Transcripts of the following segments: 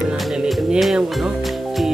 ကျောင်းဝင်းနဲ့ဝင်လာတယ်လေအမြဲတမ်းပေါ့နော်ဒီ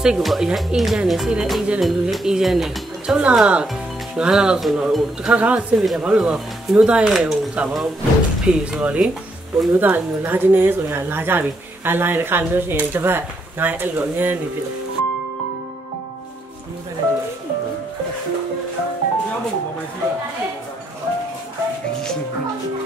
စိတ်ကတော့အရင်အေးချမ်းနေစိတ်လည်းအေးချမ်းနေလူလည်းအေးချမ်းနေ6လ9လလောက်ဆိုတော့ဟိုတစ်ခါခါဆင်ပြေတယ်ဘာလို့လဲမျိုးသားရဲ့ဟိုစာပေါင်းဖေဆိုတော့လေဟိုမျိုးသားမျိုးလာခြင်းနေဆိုရင်လာကြပြီအလာရတစ်ခါမျိုးရှင်တစ်ပတ်နိုင်အဲ့လိုအမြဲနေဖြစ်တယ်မျိုးသားလည်းဒီ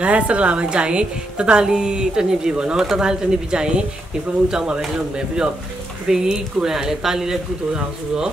ငါရဆက်လာမှကြာရင်တသားလေးတစ်နှစ်ပြည့်ပေါ့နော်တသားလေးတစ်နှစ်ပြည့်ကြာရင်ဒီဖုန်းဖုန်းကြောင်းမှာပဲလုပ်မယ်ပြီးတော့ဖေကြီးကိုရံကလည်းတားလေးလည်းကုသိုလ်အောင်ဆိုတော့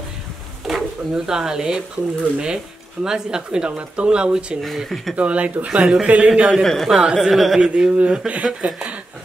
ဟိုအမျိုးသားကလည်းဖုန်းညွှန်မယ်အမစီအခွင့်တောင်းတာ3လဝိချင်နေတော်လိုက်တော့ဘာလို့ကလေးညောင်းနေတော့မှအစမပြေသေးဘူး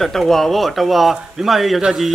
တတဝါပေါ့တဝါမိမရဲ့ယောက်ျားကြီး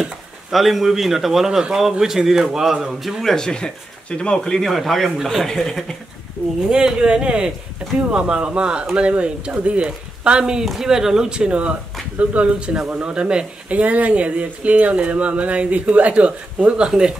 တားလေးမွေးပြီးတော့တဝါလောက်တော့သွားဝေးချင်သေးတယ်ကွာဆိုတော့မဖြစ်ဘူးလေရှင်ရှင်ကျမကိုကလေးနှစ်ယောက်ထားခဲ့မူလား ငငယ်ရွယ်နဲ့အပြူပါမှာတော့အမအမလည်းမကြောက်သေးတယ်ပါမီပြည့်ဘက်တော့လှုပ်ချင်တော့လှုပ်တော့လှုပ်ချင်တာပေါ့နော်ဒါပေမဲ့အရန်ရန်ငယ်သေးတယ်ကလေးရောက်နေတယ်မှမနိုင်သေးဘူးအဲ့တော့ငွေကောင်တယ်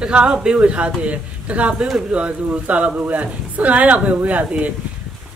တခါတော့ပေးဝေထားသေးတယ်တခါပေးဝေပြီးတော့သူစားတော့ပေးဝေရ15လောက်ပဲဝေရသေးတယ်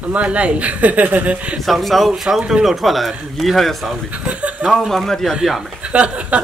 အမလိုက်စောက်စောက်စောက်တုံးလောက်ထွက်လာတယ်သူရေးထားတဲ့စောက်တွေနောက်မှအမှတ်တရပြမယ်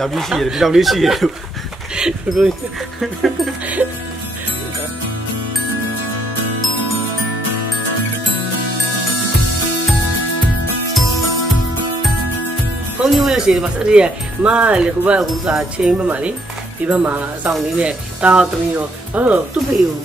ဒါပြီးရှိရတယ်ဒီလောက်လေးရှိရတယ် ကိုဘုန်းကြီးဝဲရှိတယ်ပါစတည်းရမလေဟိုဘက်ဟိုစာချင်းဘက်မှာလေဒီဘက်မှာအဆောင်လေးနဲ့တာတော့တမီးတော့ဘာလို့သူ့ဖေကို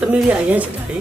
တမီးလေးအရန်ချစ်တာလေ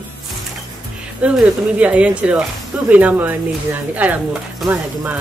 သူ့ဖေကိုတမီးလေးအရန်ချစ်တော့သူ့ဖေနာမှာနေနေတာလေအဲ့ဒါမျိုးအမကဒီမှာ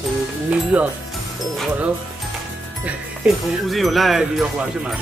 ဟိုနေပြီးတော့ဟိုဘောနော်ဟိုဦးစင်းကိုလိုက်ပြီးတော့ဟိုဖြစ်မှာ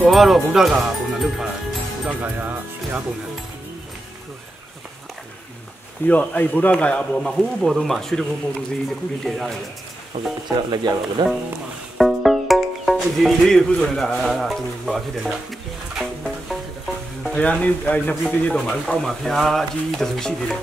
ကွာတော့တော့ဗုဒ္ဓဂါပုံနဲ့လုပ်ထားတာဗုဒ္ဓဂါရဘုရားပုံနဲ့ ပြီးတော့အဲ့ဗုဒ္ဓဂါရအပေါ်မှာဟိုးအပေါ်ဆုံးမှာရွှေတကုံပုံသူစီတစ်ခုလေးတည်ထားတယ်ဗျဟုတ်ကဲ့ကျွန်တော်လက်ပြပါဘူးနော်ဒီဒီလေးခုဆိုရင်ဒါသူဟိုအဖြစ်တယ်ဗျဘုရားနင်းအဲ့နှစ်ပီးတင်းတော်မှာအောက်မှာဘုရားအကြီးတစုရှိသေးတယ်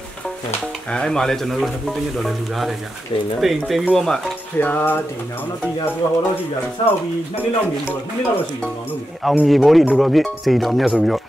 အဲအဲ့မှာလဲကျွန်တော်တို့နှစ်ပီးတင်းတော်လည်းလူထားတယ်ဗျတိန်နော်တိမ်တိမ်ပြီးတော့မှဖျားဒီနောင်တော့ဒီညာဆိုတော့ဟောတော့ရှိကြပြီစောက်ပြီးနှစ်နှစ်လောက်နေပြီးတော့နှစ်နှစ်လောက်တော့ရှိပြီတော့လို့အောင်မြေဘောဒီလူတော်ပြည့်စီတော်မြတ်ဆိုပြီးတော့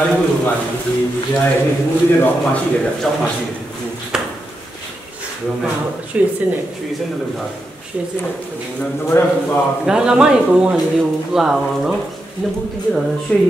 မာရီကိုပါဒီဒီကြားရဲ့ဒီဘူးတွေတော့အမှရှိတယ်ဗျအကြောင်းမှရှိတယ်ဘယ်လိုလဲရွှေစင်းနဲ့ရွှေစင်းနဲ့လောက်ထားတယ်ရွှေစင်းနဲ့ဟိုတော့ရပူပါဒါကမကြီးကုန်းကလေးကိုသွားအောင်နော်ဒီဘူးတိကျတော့ရွှေ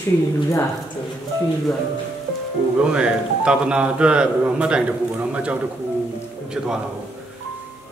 ရွှေလူရရွှေလူရဟိုပြောမယ်တာသနာအတွက်ဘယ်လိုမှတ်တိုင်တစ်ခုပေါ့နော်မှတ်ကြောက်တစ်ခုဖြစ်သွားတာပေါ့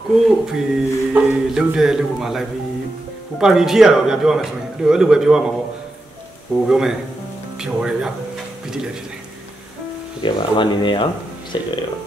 ကို့ဖေလုတ်တဲ့လူကမှလိုက်ပြီးဟိုပါရီဖြစ်ရတော့ဗျပြောရမယ်ဆိုရင်အဲ့လိုအဲ့လိုပဲပြောရမှာပေါ့ဟိုပြောမယ် ပျော်တယ်ဗျပီတိလည်းဖြစ်တယ်ဟုတ်ကဲ့ပါအမအနေနဲ့ရောဆက်ကြရအောင်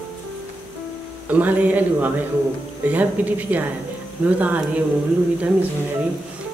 အမလေးအဲ့လိုပါပဲဟိုအရင်ပီတိဖြစ်ရတယ်မျိုးသားကလေးဟိုလူပြီးတမ်းမြဆိုနေလေ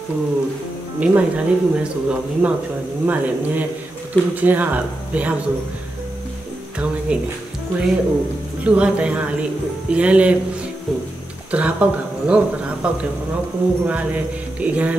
ဟိုမိမိုင်သားလေးလူမဲဆိုတော့မိမောင်ပြောမိမလည်းအမြဲသူလူချင်းဟာဘယ်ဟာဆိုကောင်းနေနေတယ်ကိုယ်ဟိုလူဟာတိုင်ဟာလေးအရင်လဲဟိုတရားပေါက်တာပေါ့နော်တရားပေါက်တယ်ပေါ့နော်ဘုံဘုံကလည်းဒီအရင်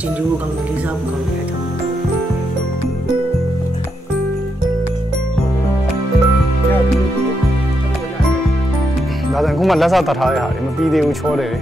ကျင်ကျိုးကောင်းလေးစားဖို့ကောင်းနေတယ် ဒါဆိုရင်ခုမှလက်စားတတ်ထားတဲ့ဟာတွေမပြီးသေးဘူးချောတယ်ဒီ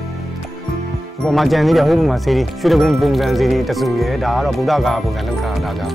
ပေါ်မှာကြံသေးတယ်ဟိုဘက်မှာစီရီရွှေတကုံပုံစံစီရီတဆူရဲဒါကတော့ဗုဒ္ဓဂါပုံစံလောက်ထားတာဒါကြောင့်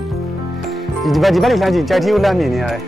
ဒီဒီဘက်ဒီဘက်လေးလှမ်းကြည့်ကြိုက်ထီကိုလှမ်းမြင်နေရတယ်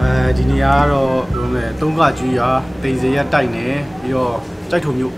အဲဒီနေရာကတော့ဘယ်လိုလဲသုံးကကျွေးရတိန်စေရတိုက်နေပြီးတော့ကြိုက်ထုံမျိုး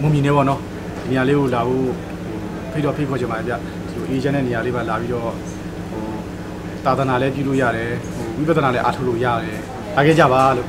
မုံမြင်နေပေါ့နော်ဒီနေရာလေးကိုလာဖို့ဖိတော့ဖိခေါ်ချင်ပါတယ်ဗျဒီလိုအေဂျင့်တဲ့နေရာလေးပါလာပြီးတော့ဟိုသာသနာလည်းပြုလို့ရတယ်ဟိုဝိပဿနာလည်းအားထုတ်လို့ရတယ်လာခဲ့ကြပါလို့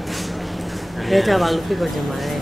လဲကြပါလို့ဖိတ်ခေါ်ချင်ပါတယ်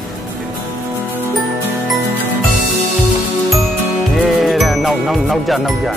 အဲတဲ့နောက်နောက်နောက်ကြနောက်ကြ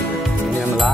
မြင်မလား